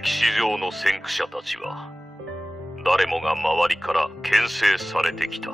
歴史上の先駆者たちは誰もが周りから牽制されてきた。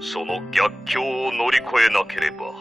その逆境を乗り越えなければ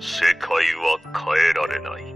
世界は変えられない。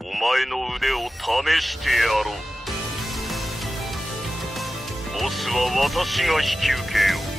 お前の腕を試してやろう。ボスは私が引き受けよう。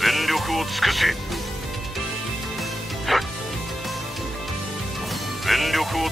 全力を尽くせ。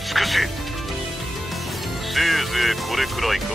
尽くせせいぜいこれくらいか。こ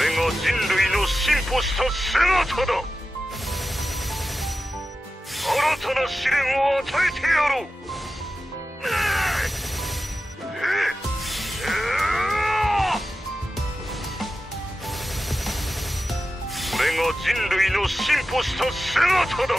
れが人類の進歩した姿だ。新たな試練を与えてやろう。これが人類の進歩した姿だ。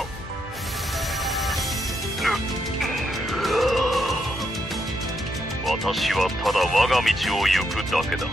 私はただ我が道を行くだけだ。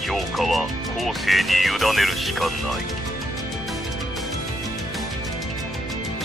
評価は後世に委ねるしかない。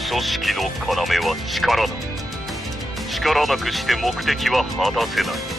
組織の要は力だ。力なくして目的は果たせない。